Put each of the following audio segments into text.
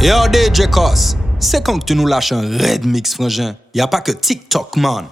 Yo DJ Cos, c'est que tu nous lâches un red mix frangin. Y a pas que TikTok man.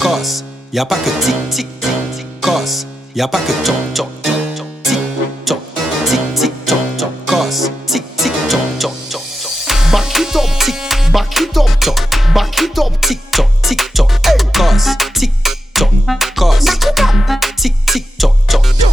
Cos, y a a pas que toc toc toc toc. Tic toc tic tic toc toc. Cos, tic tic toc toc toc toc. Back it up, Tic back it up, toc. back it up, Tic toc tic toc. Cos, tic toc. Cos, tic tic toc toc toc.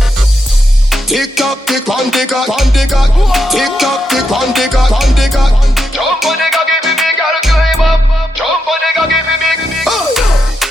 Tick tock, tick on the cat, on the cat. Tick tock, it, pump it, pump it, pump it. Jump on the cock, give me big girl, climb up. Jump on the cock, give me big.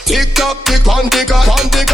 Tick tock, tick, pump it, pump it,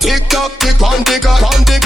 tick tock, tick, pump it, pump it.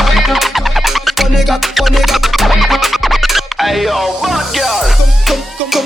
Pump it, pump it.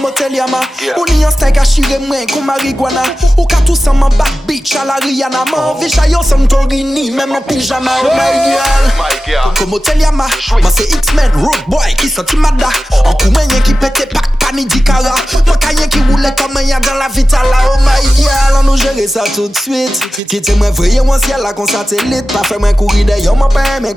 Motel Yama. Ou ni yon steak a chire mwen kon marijuana. Ou ka tou san man back bitch a la Rihanna. Man vi chayo san torini Mem an pijama oh my girl. Motel Yama. Man se X-Men road boy ki soti mada An kou mwen yen ki pete pak pani di kara Mwen ka yen ki roule comme yen dans la vitala Oh my girl An nou jere sa tout de suite Kite mwen vreye wan siel la kon satelit Pa fe mwen kouri de yon mwen pa men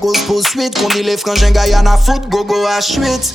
cause poursuite Kon di le frangin gayan a foot Gogo a chuit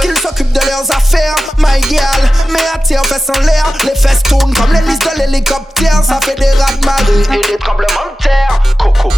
Qu'ils s'occupent de leurs affaires, my girl. Mais à terre, fesses en l'air, les fesses tournent comme l'hélice de l'hélicoptère. Ça fait des rats de marée et des tremblements de terre. Coco.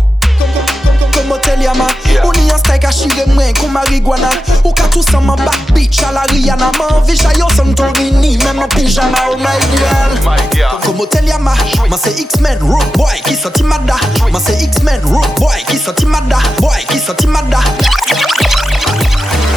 Comme Hotel Yama, Yeah. ou ni un steak à chire mwen kon marijuana. Ou ka tout sans back bitch à la Rihanna. Man, vi chayo son torini, même en pyjama, oh my girl. Comme Hotel Yama, man c'est X-Men, road boy qui sorti mada. Man c'est X-Men, road boy qui sorti mada. Boy qui sorti mada.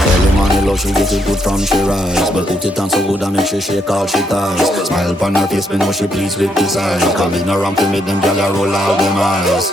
Early morning love, she get it good from she rise But put it on so good and make she shake all she ties Smile upon her face, me know she pleased with this eyes Coming around to make them gyal a roll out them eyes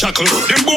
Chocolate. Them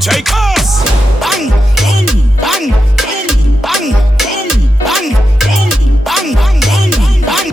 DJ CosS. Bang, boom, bang, boom, bang, boom, bang, bang, bang, bang, bang.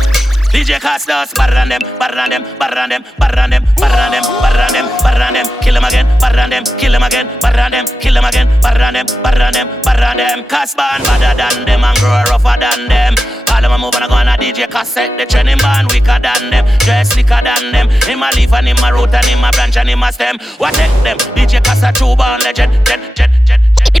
DJ CosS does better than them, better than them, better than them, better than them, better than them, better than them, better than them. Kill him again, better than them, kill him again, better than them, kill him again, better than them, better than them, better than them. CosS band badder than them and grow rougher than them. All of them move and I go on a DJ cassette, the training band weaker than them, dress slicker than them. Him a leaf and him a root and him a branch and him a stem. What take them? DJ Casa true born legend, jet, jet, jet, jet.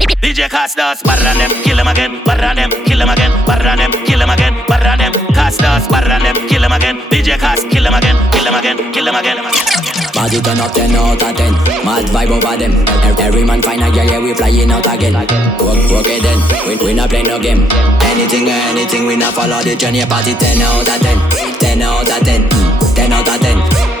DJ Costas, barran them, kill him again, barran them, kill him again, barran them, kill him again, barran them, Costas, barran them, kill him again, DJ CosS, kill him again, kill him again, kill him again. Body turn up 10 out of 10 Mad vibe over them Every, man find a girl, yeah, we flying out again work it then We, we not play no game Anything or anything, we not follow the journey Party 10 out of 10 10 out of 10 mm. 10 out of 10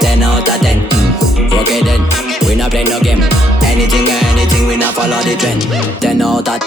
10 out of 10 mm. Work it then We not play no game Anything or anything, we not follow the trend 10 out of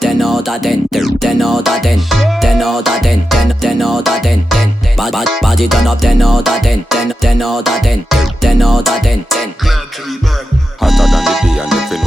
10 out of 10 10 out of 10 10 out of 10 10 10 out of 10 10 Bad, bad, body turn up 10 out of 10 10 10 out of 10 ten out of ten. ten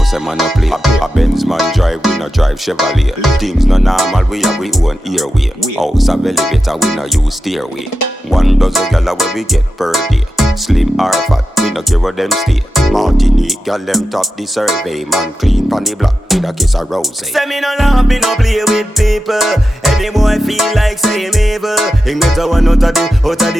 say man a play. A Benz man drive, we no drive Chevrolet. Things no normal, we have we own airway. House of elevator, we no use stairway. One dozen gala where we get per day. Slim or fat, we no care where them stay. Martinique, gal them top the survey. Man clean pon the block with a kiss of rose. Say me no laugh, me no play with people. Any boy feel like say him evil. He get a one out of the out of the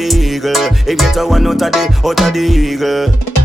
eagle. He get a one out of the out of the eagle.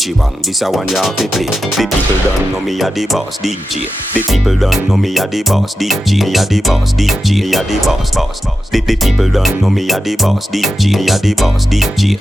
Ichiban, this a one you have to play. The people don't know me a the boss DJ. The people don't know me a the boss DJ. Me a the boss DJ. Me a the boss boss boss. The, the people don't know me a the boss DJ. Me a the boss DJ.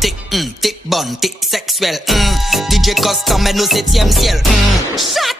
Tic, mm, tic bon, tic sexuel. Mm. DJ Custom et nos septième ciel. Mm. Yo,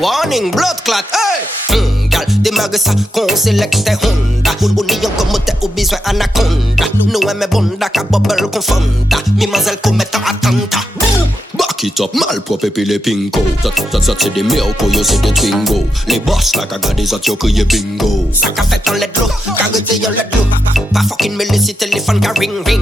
warning, blood clot, hey! Hmm, gal, démarre ça, qu'on sélecte Honda. Ou ni yon komote ou besoin anaconda. Nous aimons bonda, ka bubble confonda. Mimazelle commettent attentat. Boom! Back it up, malpropre puis les pinko Ça, ça, ça c'est des miracles, yo c'est des twingo. Les boss là qu'a gardé ça yo crié bingo. Ça qu'a fait en let l'eau, carité yon let l'eau Pas fucking me laisser téléphone qu'a ring ring.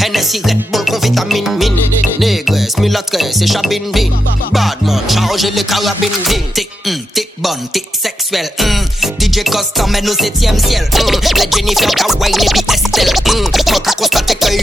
Hennessy Red Bull con vitamine mine. Négresse, mulâtresse et chabine bin Badman, chargez les carabines bin Tic, tic bonne, tic sexuel hum. Mm. DJ CosS t'emmène au septième ciel hum. Mm. La Jennifer et puis Estelle que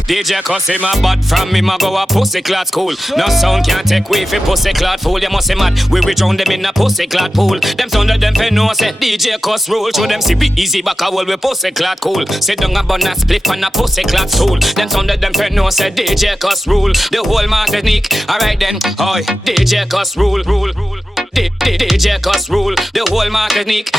DJ Cuss him a bad from me, a go a pussy clot school. No sound can't take way fi pussy clot fool. You must say mad. We we drown them in a pussy clot pool. Them sound of them fi know say DJ Cuss rule. Show them see easy back a wall we pussy clot cool. Sit down a bun a split on a pussy clot stool. Them sound of them fi know say DJ Cuss rule. The whole Martinique. Alright then, oi DJ Cuss rule rule rule. D- DJ Cuss rule. The whole Martinique.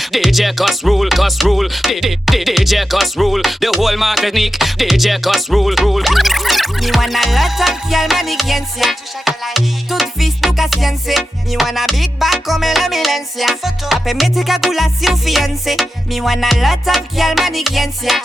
DJ Cuss rule, Cuss rule. DJ Cuss rule. The whole Martinique. DJ Cuss rule, rule. Me wanna lot of girl maniciencia Toute fils nou ka siense Me wanna big back come la milencia Ape mete calculation fiancé. Me wanna lot of girl maniciencia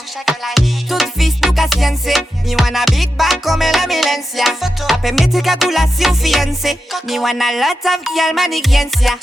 Toute fils nou ka siense Me wanna big back come la milencia Ape mete calculation fiancé. Me wanna lot of girl maniciencia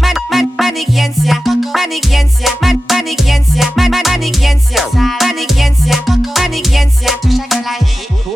Man, man, maniciencia Maniciencia, man, maniciencia Man, man, maniciencia Maniciencia, maniciencia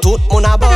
Tout moun a bon.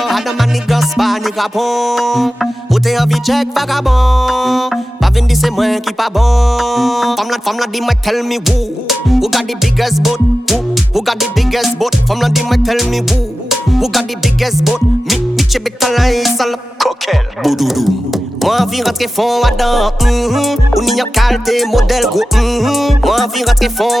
Adam man niggas pa nigga bon Ou te anvi check vagabond. Pa vin di se mwen pa bon. Fam la, fam la di mwen tell me who. Who got the biggest boat? Who, who got the biggest boat? Fam la di mwen tell me who. Who got the biggest boat? Mi Che betalay e salop Kokel Boudoudou Mwen vi rentre fon wadan mm -hmm. Ou ni yon kalte model go mm -hmm. Mwen vi rentre fon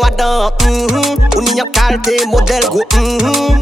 wadan mm -hmm. Ou ni yon kalte model go mm -hmm.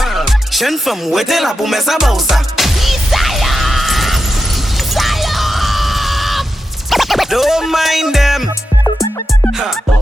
uh, Chen fem wete la pou mè sa ba ou sa Salop Salop Don't mind them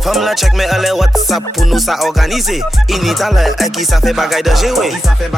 Fem la chek me ale WhatsApp pou nou sa organize Init ale e ki sa fe bagay de jewe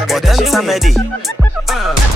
Poten sa me di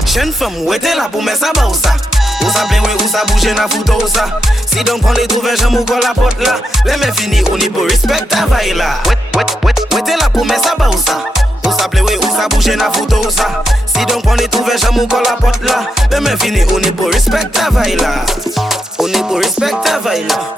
Chen fem wete la pou me sa ba ou sa Ou sa plenwe, ou sa bouje nan fouto ou sa Si don kon le trouve, jem ou kon la pot la Le men fini, ou ni pou respect ta vay la Wete la pou men sa ba ou sa Ou sa plenwe, ou sa bouje nan fouto ou sa Si donc on les trouve, j'aime ou la porte là. Les mecs fini, on y peut respect ta vaille là. On y peut respect ta.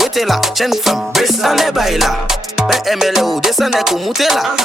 Où était là? Jeune femme, brise à les bails là. Ben, ML ou descendre ou monter là.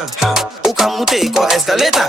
Ou ka monter, quoi escalator.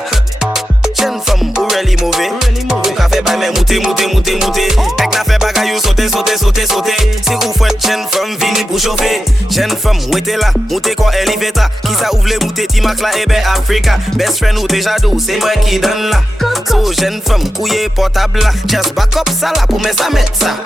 Chen fam, ou really move Ou ka fe bay men moute, moute, moute, moute Ek la fe bagay ou sote, sote, sote, sote Si ou fwet chen fam, vini pou chove Chen fam, ete la, moute kwa eliveta Ki sa ou vle mouti ti mak la ebe eh Afrika Best friend ou deja do, se mwen ki dan la So chen fam, kouye potab la Just back up sa la pou men sa met sa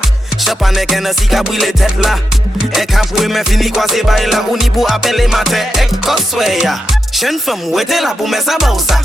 Chapa ne ken si ka brile tet la Ek ap we men fini kwa se bay la Ou ni pou apele maten, ek koswe ya Chen fam, ete la pou men sa ba ou sa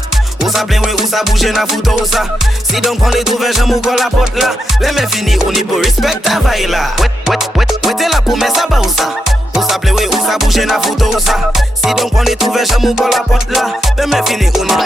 Ou sa plen we, ou sa bouje nan fouto ou sa Si don kon li touve jam ou kon la pot la Le men fini ou ni pou respect avay la Ou te la pou men sa ba ou sa Ou sa plen we, ou sa bouje nan fouto ou sa Si don kon li touve jam ou kon la pot la Le men fini ou ni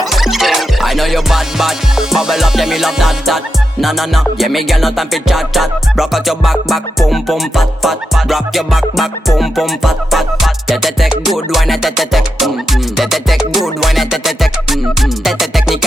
I know you bad bad. Bubble up, yeah me love that that. Na na na, yeah me girl no time fi chat chat. Rock out your back back, pum pum fat fat. Rock your back back, pum pum fat fat Te te te good wine, te te te. Mm, mm. Te te te good wine, te te te. Mm,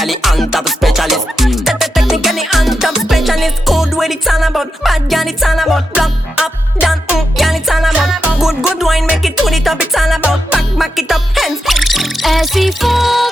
technically on top specialist. Tete technically on top specialist Good with it's all about Bad girl it's all about Block up, down, mm, girl it's all about Good, good wine make it to the top It's all about Back, back it up, hands Elles s'y font,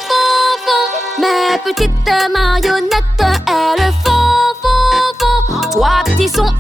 font, font. Mes petites marionnettes, elles font, font, font. Trois petits sons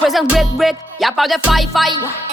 Present, break, break. Y'a pas de faille.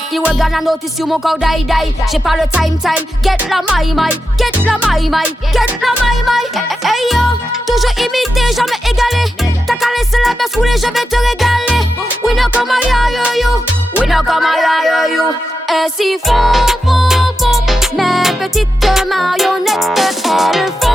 You will gonna notice sur mon corps die, die. J'ai pas le time, time. Get la my, my. Get la my, my. Get la my, my. Hey yo, toujours imité, jamais égalé. T'as qu'à laisser la baisse rouler, je vais te régaler. We know come a yo, yo. We know come a yo, yo. Elles s'y font, font, font. Mes petites marionnettes, elles font,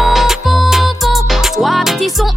font, font. Trois petits sons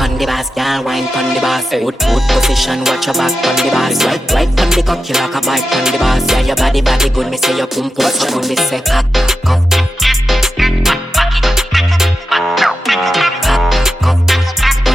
your the bass, girl, wine on the bass. Good, good position, watch your back on the bass. Right, right on the cock, you like a bite on the bass. Yeah, your body, body good, me say your pum pum so good, me say cock, cock.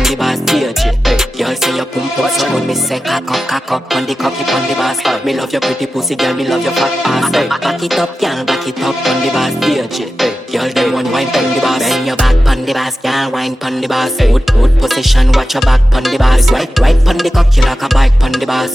The bass, DJ. pum pum. So when me say cock up, cock up, on the cocky, on the bass. Me love your pretty pussy, girl. Me love your fat ass. Back it up, girl. Back it up, on the bass. DJ. Girl, them one wine pon the bass. Bend your back pon the bass, girl. Wine pon the bass. Good, good position. Watch your back pon the bass. Right, right pon the cocky like a bike pon the bass.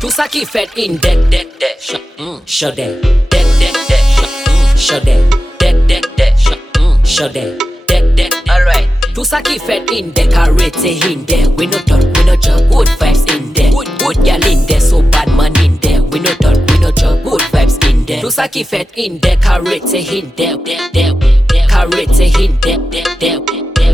Tout ça qui fait in dead, dead, dead, shot, mm, shot dead, dead, dead, dead, shot, mm, shot dead, dead, dead, dead, shot, mm, shot dead, dead, dead, alright. Tout ça qui fait in decorate in there. We no done, we no jump, good vibes in there. Good, good girl in there, so bad man in there. We no done, we no jump, good vibes in there. Tout ça qui fait in decorate in there, there, there, decorate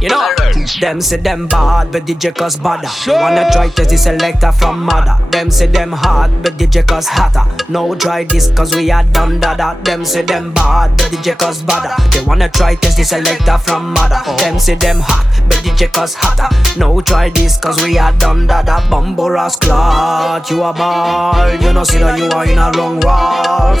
You know, them say them bad, but DJ cause badder. You wanna try test the selector from mother. Them say them hard, but DJ cause hotter. No try this cause we are done dada. Them say them bad, but DJ cause badder. They wanna try test the selector from mother. Oh. Them say them hot, but DJ cause hotter. No try this cause we are done dada. Bumbo clot, you a ball. You know see that you are in a wrong world.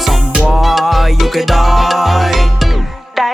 Some boy you could die.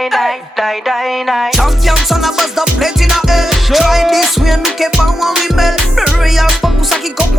Die, die, die, die, die. Champion son a buzz the plate in a head Try this way and make a bang when we melt. Real pop pussy kick up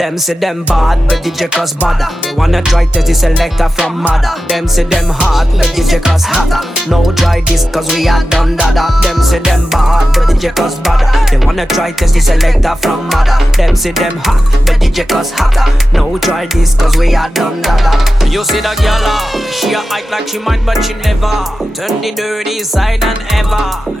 Them say them bad but DJ cause badder They wanna try test the selector from mother. Them say them hot but DJ cause hotter. No try this cause we are done dada. Them say them bad but DJ cause badder They wanna try test the selector from mother. Them say them hot but DJ cause hotter. No try this cause we are done dada. You see the girl ah, she a act like she might but she never Turn the dirty side and ever.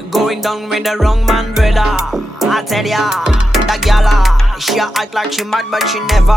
Going down with the wrong man brother. I tell ya, that girl ah, she a act like she mad but she never.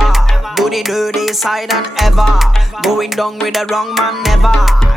Do the dirty side and ever. Going down with the wrong man never.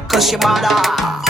Cause she ah.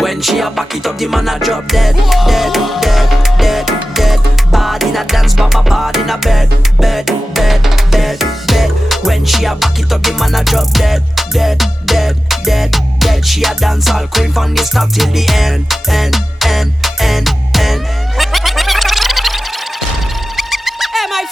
When she a back it up the man a drop dead. Dead, dead, dead, dead. Bad in a dance, baba bad in a bed. Bed, bed, bed, bed. When she a back it up the man a drop dead. Dead, dead, dead, dead. She a dance all queen from the start till the end. End, end, end, end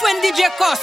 my DJ Kos,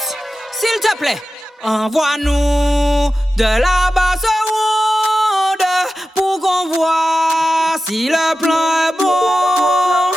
s'il te plaît, envoie-nous de la basse ronde pour qu'on voit si le plan est bon.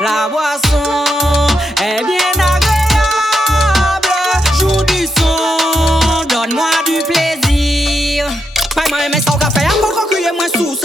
La boisson est bien agréable. Joue du son, donne-moi du plaisir. Pas moi aimer ça au café, encore crier moins sous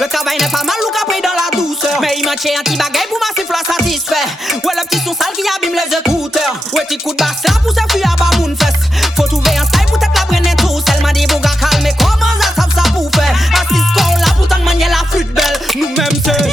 Le travail n'est pas mal, ou qu'après dans la douceur. Mais il m'a un petit bagay pour ma siffle satisfait. Ouais, le petit son sale qui abîme les écouteurs. Ouais, petit coup de basse là pour se fuir à bas moun fesse. Faut trouver un style pour tête la brenne tout. Elle m'a dit, bouga calme, comment ça tape ça pour faire? Assis qu'on là, pour t'en manier la flûte belle. Nous-mêmes, c'est.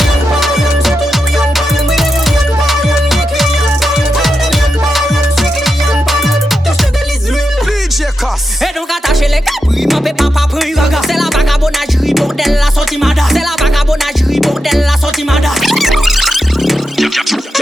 Et donc attacher les capris, mon pépé pas pris C'est la vagabonnagerie, bordel, la sortie mada C'est la vagabonnagerie, bordel, la sortie mada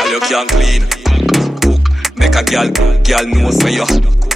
Girl, you can clean. Cook, Make a girl, girl know say you.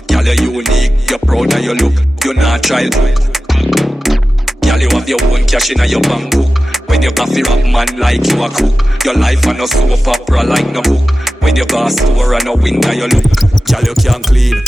Girl, you unique, you proud of your look. You not child. Girl, you have your own cash in your bank book. When you coffee rap man like you a cook. Your life and no soap opera like no book. When you go store and no window you look. Girl, you can clean.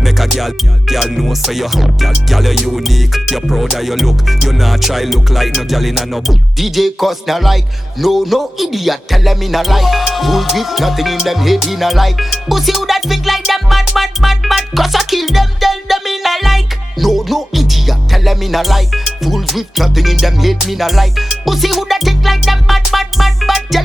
Make a girl, girl know say you girl, girl you unique, you proud of your look. You not try look like no girl in a no book. DJ CosS na like. No, no idiot, tell them in a like. Full with nothing in them head in a like. Pussy who that think like them bad, bad, bad, bad. Cause I kill them, tell them in a like. No, no idiot, tell them in a like. Fools with nothing in them head me na like. Pussy who that think like them bad, bad, bad, bad. Tell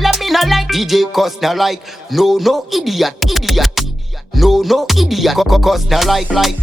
them in a like. DJ CosS na like. No, no idiot, idiot no, no idiot, co- co- cause na like, like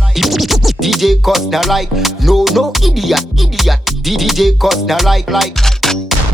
DJ cause na like No, no idiot, idiot. DJ cause na like, like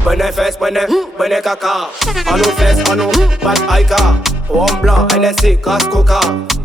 Pwene fes, pwene, pwene kaka Ano fes, ano, bat aika One blanc, NSC, kas koka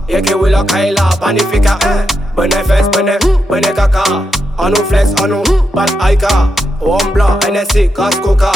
Yeke wila kaila, panifika eh. Pwene fes, pwene, pwene kaka Ano flex, ano, bat aika One blanc, NSC, kas koka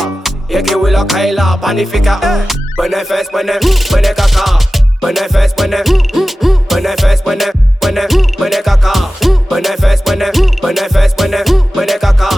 Yeke wila kaila, panifika eh. Pwene fes, pwene, pwene kaka Pwene fes, pwene, pwene fes, pwene, pwene, pwene kaka Pwene fes, pwene, pwene fes, pwene kaka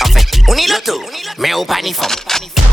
En fait, On y l'auto, mais au panifon.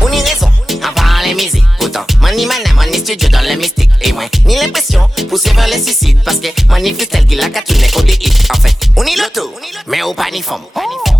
On y raison, avant les musiques. Pourtant, mon imane, mon studio dans le mystique. Et moi, ni l'impression, pousser vers le suicide. Parce que manifeste, elle qui la catoune, qu'on dit En fait, on y l'auto, mais au panifon.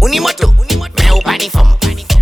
On y moto, mais au panifon.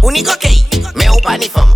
On y coquille, mais au panifon.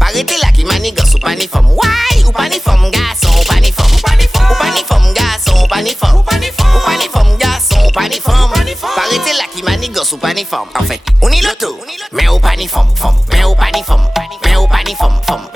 Parité là qui manigance ou panifon. Why? Ou panifon, garçon, ou panifon. Ou panifon, garçon, ou panifon. Ou panifon, garçon. gason ou pa ni fom Parete la ki mani gos ou pa ni fom En fèt, ou ni loto, men ou pa ni fom Men ou pa ni fom, men ou pa ni fom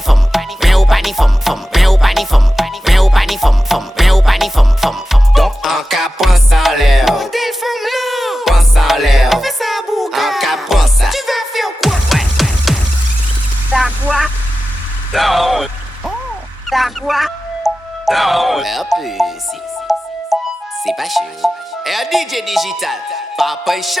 DJ digital. Papa est chaud.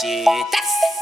Chaud.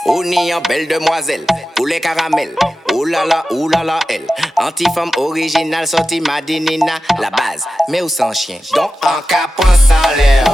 On y en belle demoiselle. Pour les caramels. Oh là, oh là là, elle. Anti-femme originale, sortie Madinina. La base, mais où sans chien? Donc en cas pense en l'air.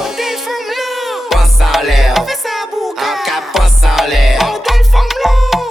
Pense en l'air. En cas pense en l'air.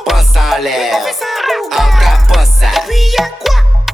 Pense en l'air. En cas pense.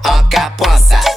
En cas pense.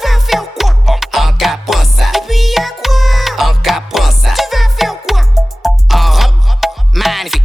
Magnifique.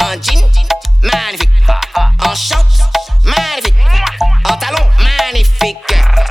En jean, magnifique. En short, magnifique. En talon, magnifique.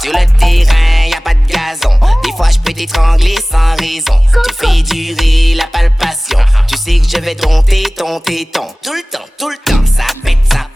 Sur le terrain, y a pas de gazon. Des fois, je peux t'étrangler sans raison. Tu fais durer la palpation. Tu sais que je vais tonter ton téton. Tout le temps, tout le temps. Ça pète, ça pète.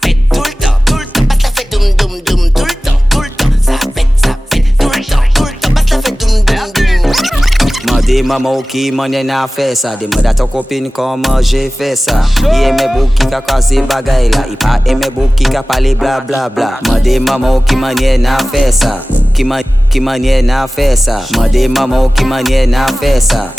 Di maman ki manye nan fe sa Di mwen daton kopin koman je fe sa I eme bou ki ka kwaze bagay la I pa eme bou ki ka pale bla bla bla. Mwen di maman ki manye nan fe sa Ki, man, ki manye nan sa maman ki manye nan fe sa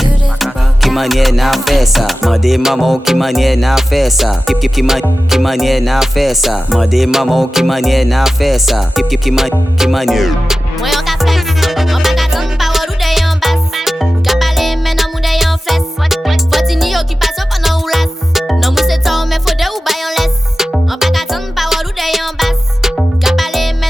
Ki manye nan fe sa Mwen di maman ki manye nan fe sa Kip kip ki manye ki manye nan fe sa Mwen maman ki manye nan fe sa Kip kip ki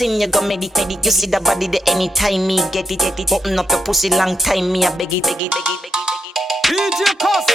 sin, you go meditate it. You see the body the anytime me get it, get it. Open up your pussy long time, me a beg it, beg it, beg it, beg it, beg it. DJ Cuss.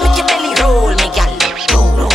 Make your belly roll, me gal.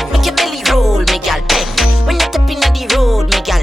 Make your belly roll, me gal. Bang. When you step inna the road, me gal.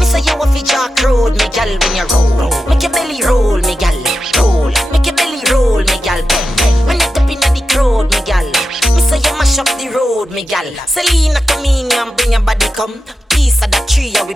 Me say you a fi jack road, me gal. When you roll, make your belly roll, me gal. Roll. Make your belly roll, me gal. Bang. When you step inna the crowd, me gal. Me say you mash up the road, me gal. Selena come in and bring your body come.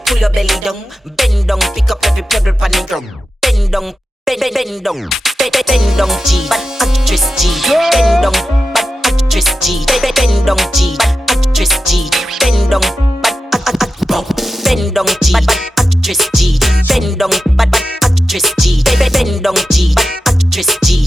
Pull your belly down. Bend down, pick up every pebble pan the ground. Bend down, bend, bend, bend down. Bend, bend, bend down, G. Bad actress G. Bend down, bad actress G. Bend, bend, bend down, G. Bad actress G. Bend down, bad, bad, bad. Bend down, G. Bad, actress G. Bend down, bad, bad actress G. Bend, bend down, G. Bad actress G.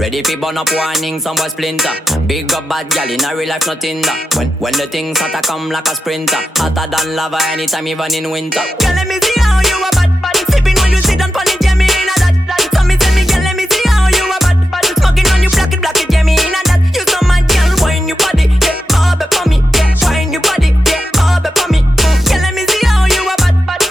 Ready fi burn up warning, some boy splinter. Big up bad gal in a real life, nothing that. When when the things start to come like a sprinter, hotter than lava anytime, even in winter. Girl, let me see how you a bad bad. Sipping when you sit on pon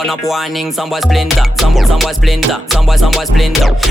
burn up warning, some boy splinter.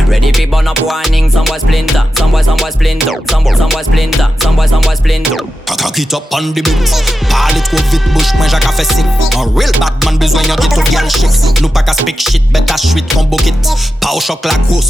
Ready burn up warning, some some boy, some some boy, some boy splinter, some boy, on trop vite, bouche moins j'ai faire. Un real Batman besoin yon ghetto girl chic. Nous pas qu'à speak shit, bête à chouette. Pas au choc la grosse,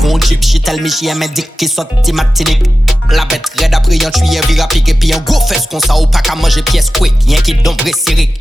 qu'on jeep shit, elle me j'y aime dick qui matinique. La bête raide après yon tuyé vira pique et puis un gros fesse qu'on ça ou pas qu'à manger pièce quick. Y'en qui d'ombre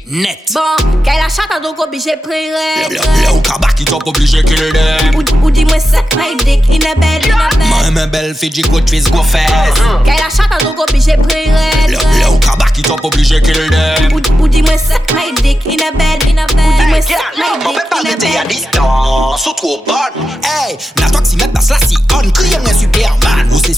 net. Bon, qu'elle à donc le, prier le, ou ka bak it up oblige kill them Ou, di mwen mwen sek my dick in a bed, in a bed. Mwen men bel Fiji go twist go fast Kay la chata nou go oblige pre red Le, ou ka back it up oblige kill them Ou, di mwen sek my dick in a bed, in a bed. Ou di mwen sek my Mwen dick pa in a rete a bed. distans Sou tro bon Hey, na tok si met bas la si on Kriye mwen superman Ou se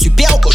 super ou ko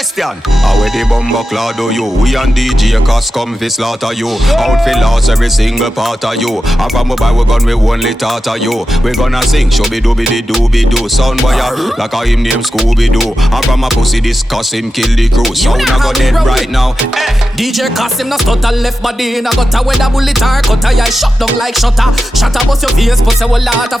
Question How where the bumbo clad do you? We and DJ CosS come fi slaughter you. Out fi lost every single part of you. And from we buy we gun we only of you. We gonna sing shooby dooby dee dooby doo. Sound boy a like a him name Scooby Doo. And from a pussy discuss him kill the crew. Sound a go dead right now. Eh. DJ Kasim no stutter left body in a gutter When a bullet or cutter. Yeah, shut down like shutter. Shatter bust your face Bust your lot of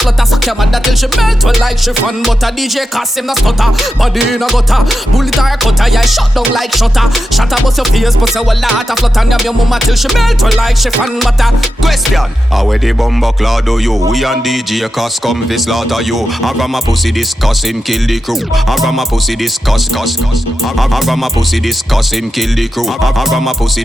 flutter. Suck your mother till she melt well like chiffon butter DJ Kasim no stutter. Body in a gutter. Bullet or cutter. Yeah, shut down like shutter. Shatter bust your face Bust your lot of flutter Yam your mama till she melt well like chiffon butter. Question. How where the bumbo clad do you? We and DJ CosS come fi slaughter you. And from a pussy discuss him kill the crew. And from a pussy discuss cuss cuss. And and from a pussy discuss him kill the crew. And and from a pussy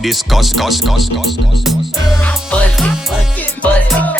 discuss cuss cuss cuss cuss cuss. Bust it, bust it,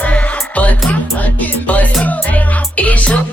bust it, bust it. Issue,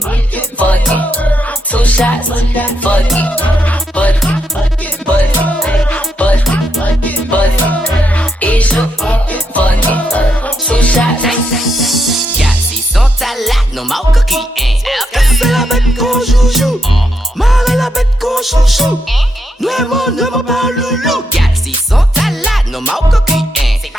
fuck it. Two shots, fuck it.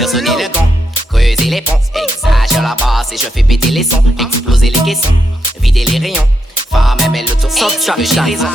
Faire sonner le gong, creuser les ponts, exagère la basse et je fais péter les sons, exploser les caissons, vider les rayons, femme et belle auto, Subtraction. raison.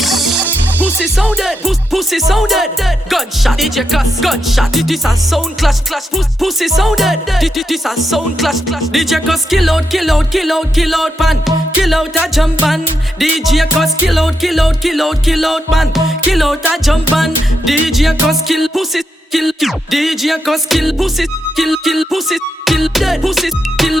Pussy sounded, Pus- pussy sounded, gunshot, DJ cuss, gunshot. This this a sound clash, clash. Pus- Pussy sounded, this this- this a sound clash, clash. DJ cuss, kill out, kill out, kill out, kill out, man. Kill out a jump man. DJ cuss, kill out, kill out, kill out, kill out, man. Kill out a jump man. DJ cuss, kill pussy, kill, DJ cause kill, pussy, kill, kill, pussy, kill, dead, pussy, kill,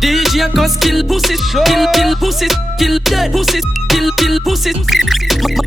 DJ cause kill, pussy, kill, kill, pussy, kill, dead, pussy, kill, kill, pussy.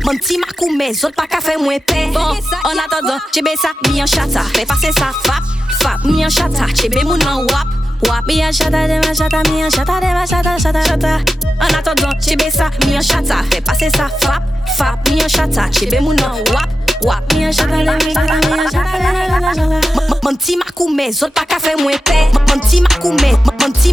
Mon petit macou, mes autres pas qu'à faire moins paix. En attendant, j'ai ça, mis en chata. Fais passer ça, fap, fap, mis en chata. J'ai mon wap. Wap mi an chata, dem an chata, mi an chata, dem an chata, chata, chata. An atodon, chebe sa, mi an chata. Fè pase sa, fap, fap, mi an chata. Chebe mounan, wap, wap Mi an chata, dem an chata, mi an chata, dem an chata. Mwen ti makoume, zot pa ka fè mwen te Mwen ti makoume, mwen ti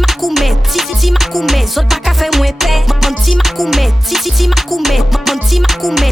makoume Ti ti ti makoume, zot pa ka fè mwen te Mwen ti makoume, ti ti ti makoume Mwen ti makoume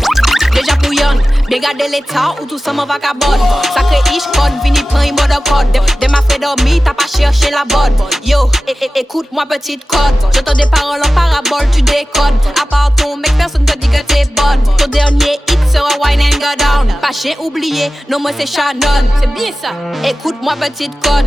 Deja pou yon, be gade l'etat ou tout sa man vagabond Sakre ish kod, vini pran yi mode kod Dem, a fe dormi, ta pa cherche la bod Yo, é- é- écoute moi petite code. J'entends des paroles en parabole, tu décodes. À part ton mec, personne te dit que t'es bonne. Ton dernier hit sera wine and go down. Pas chien oublié, non moi c'est Shannon. C'est bien ça, écoute-moi petite code.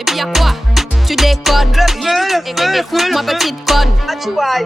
Et puis y'a quoi? Tu déconnes. É- é- Écoute-moi petite conne.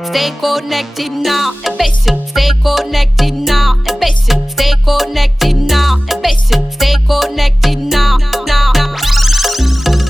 Stay connected now, imbécile. Stay connected now, imbécile. Stay connected now, imbécile. Stay connected now, now.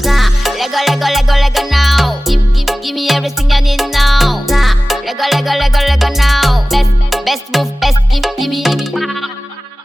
Nah, Lego, Lego, Lego, Lego now. Give, give, give me everything I need now. Nah, Lego, Lego, Lego, Lego now. Best, best move, best give, give me, give me.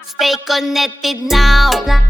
Stay connected now. Nah,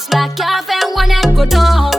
Boss like cafe, one and go down.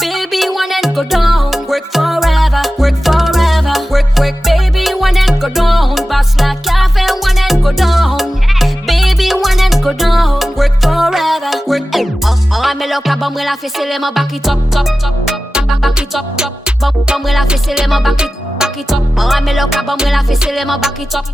Baby, one and go down. Work forever, work forever. Work, work, baby, one and go down. Boss like cafe, one and go down. Baby, one and go down. Work forever, work. Oh, oh, I'm a look up, I'm gonna it, my back it up, top, top, top, back, back it up, top. Bum, bum, gonna face it, my back it, back it up. Oh, I'm a look up, I'm gonna face it, my back it up.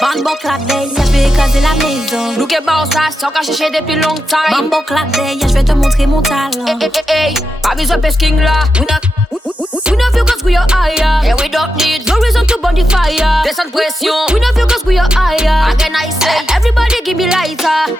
Bambo clap day, je vais écraser la maison. Nous que bon ça, sans qu'à chercher depuis longtemps. Bambo clap day, je vais te montrer mon talent. Hey, hey, hey, pas besoin de king là. We not, we, we, we not feel cause we are higher. And we don't need no reason to burn the fire. There's some question. We not feel cause we are higher. Again I say, eh, everybody give me lighter.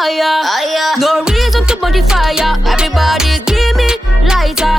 higher. No reason to burn the fire. Everybody give me lighter.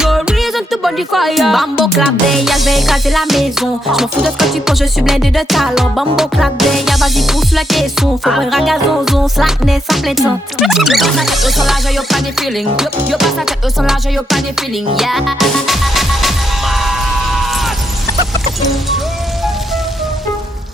No reason to burn the fire. Bambo clap day, y'a vais écraser la maison. J'm'en fous de ce que tu penses, je suis blindé de talent. Bambo clap day, y'a vas-y pousse la question. Faut prendre ragazonzon, slackness à plein temps. Yo passe la tête au son large, yo pas de feeling. Yo, passe la tête au son large, yo pas de feeling. Yeah.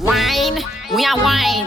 Wine, we are wine.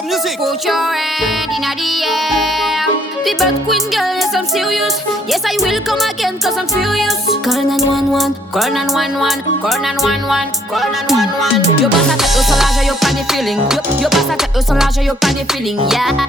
World music. Put your hand in the air. The bad queen girl, yes, I'm serious. Yes, I will come again, cause I'm furious. Call 911, call 911, call 911, call 911. Yo passe la tête au solage, yo pas de feeling. Yo, yo passe la tête au solage, yo pas de feeling. Yeah.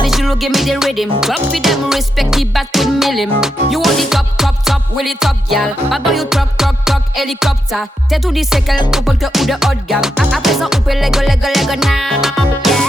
Visual give me the rhythm. Drop with them, respect the bad queen millim. You want the top, top, top, really top, gal. Bad boy, you truck, truck, truck, helicopter. T'es tout dit, c'est quel couple que ou de haute gamme. A- Après ça, on peut lego, lego, lego now. Yeah.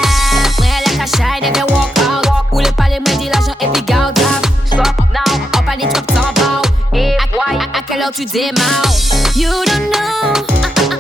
Ouais, like a shine, if you walk out. Ou le palais, moi, dit l'argent, et puis garde up. Stop now, up à top, top out. Et à, à, à quelle heure tu démarres? You don't know,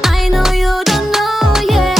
I, I I know you don't know, yeah.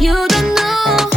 You don't know,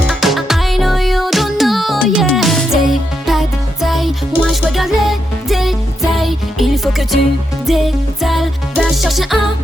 I, I I know you don't know, yeah. Détail, détail, moi je regarde les détails. Il faut que tu détales, va chercher un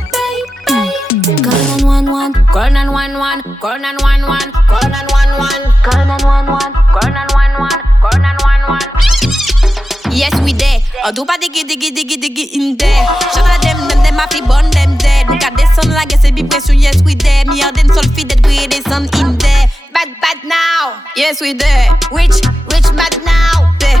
there. Oh, do pas diggy diggy diggy diggy in there. Shout out them, them, them happy born them dead. Look at the sun like I say, be pressure. Yes, we there. Me and them sulfy that we the sun in there. Bad, bad now. Yes, we there. Rich, rich, mad now. There.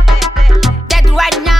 Dead right now.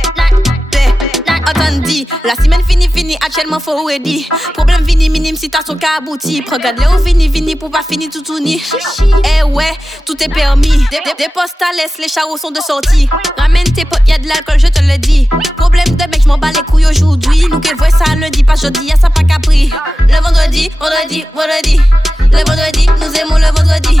La semaine finie, finie, actuellement faut ready. Problème fini, minime, citation qu'a abouti. Regarde, Léo fini, fini, pour pas finir tout tourner. Eh ouais, tout est permis. Des, postes à l'aise, les charros sont de sortie. Ramène tes potes, y'a de l'alcool, je te le dis. Problème de mec, j'm'en bats les couilles aujourd'hui. Nous que vois ça lundi, pas jeudi, y'a ça pas capri. Le vendredi, vendredi, vendredi. Le vendredi, nous aimons le vendredi.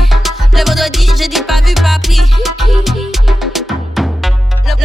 Le vendredi, j'ai dit pas vu, pas pris.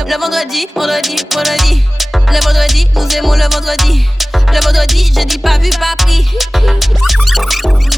Le, vendredi, vendredi, vendredi. Le vendredi, nous aimons le vendredi. Le vendredi, j'ai dit pas vu, pas pris.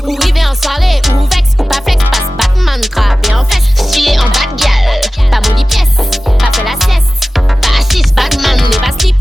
Ou rive en soirée, ou vex, ou pas flex, passe Batman, et en fesse. Stylé en bad gal, pas molly pièce, pas fait la sieste. Pas assise, Batman, n'est pas slip.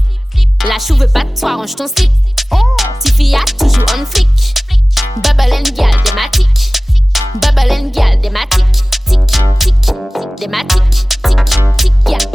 La chou veut pas de toi, range ton slip. Tiffy a toujours on flick. Bubble and gal, thématique. Bubble and gal, thématique. Tic, tic, thématique. Tic, tic.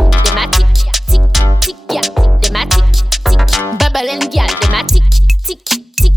Tic, tic, ya, thématique. Tic, bubble and gal, thématique. Tic, tic,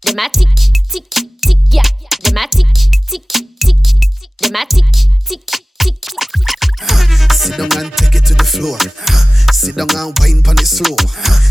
thématique. Tic, tic, ya, thématique. Tic, tic, thématique. Tic, tic, Sit down and take it to the floor. Sit down and wine on it slow.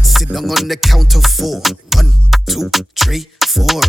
Sit down on the count of four. One, two, three, four.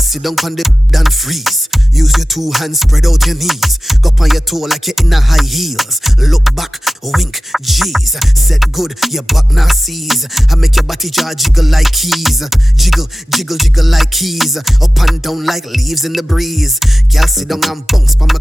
Sit down on the and freeze. Use your two hands, spread out your knees. Go on your toe like you're in a high heels. Look back, wink, G's. Set good, your butt now sees. I make your body jaw jiggle like keys. Jiggle, jiggle, jiggle like keys. Up and down like leaves in the breeze. Girl, sit down and bounce pa my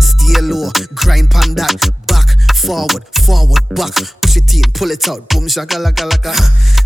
Stay low, grind pan that. Back, forward, forward, back. Push it in, pull it out. Boom, shaka laka laka.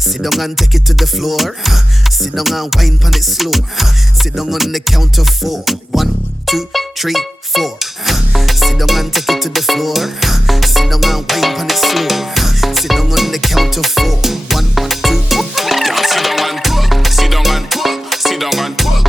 Sit down and take it to the floor. Sit down and wine pan it slow. Sit down on the count of four. One, two, three, four. Sit down and take it to the floor. Sit down and wine pan it slow. Sit down on the count of four. One, one, two. Yeah, sit down and twerk, sit down and twerk, sit down and twerk,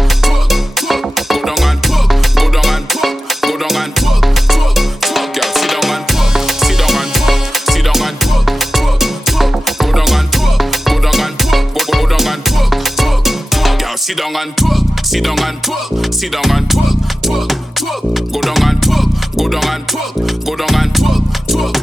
sit down and twerk, sit down and twerk, sit down and twerk, twerk, twerk. Go down and twerk, go down and twerk, go down and twerk, twerk.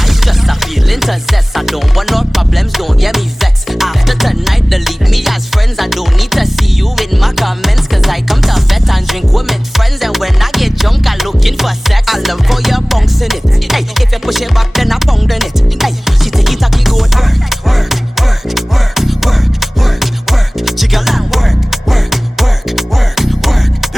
I just a feeling possessed. I don't want no problems, don't get me vexed. After tonight, delete me as friends. I don't need to see you in my comments. Cause I come to vet and drink with friends. And when I get drunk, I looking for sex. I love how you're bouncing it. Hey, if you push it back, then I pound on it. Hey, she take it, take it, go work, work, work, work, work, work, work. Jiggle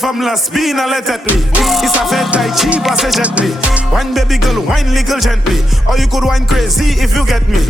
femme la spin à la tête li. It's a fait tai chi pass gently Wine baby girl, wine little gently. Or you could wine crazy if you get me.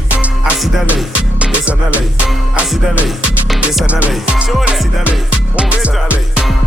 Acid a life, listen a life Acid a life, listen a life Acid a life, listen a life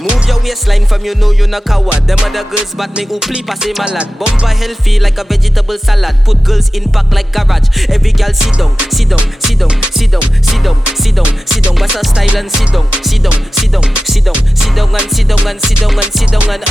Move your waistline from you know you no coward. Them other girls but me who plea pass him a lad. Bumper healthy like a vegetable salad. Put girls in pack like garage. Every girl sit down, sit down, sit down, sit down, sit down, sit down, sit down. What's her style and sit down, sit down, sit down, sit down, sit down and sit down and sit down and sit down and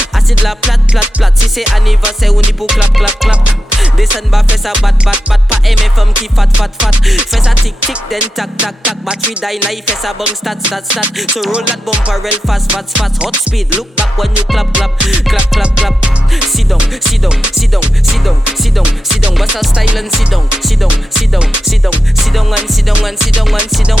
acid la plat plat plat. Si c'est anniversaire on dit pour clap clap clap. Descend bas fais ça bat bat bat pas aimer femme qui fat fat fat. Fais ça tic tic then tac tac tac. Battery die now fais ça bang stat stat stat. So roll that bumper real fast fast fast hot speed. Look back when you clap clap clap clap clap. Sit down sit down sit down sit down sit down sit down. What's her style and sit down sit down sit down sit down sit down and sit down and sit down and sit down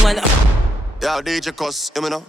and. Uh. Yo, DJ CosS, you me know?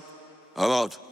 I'm out.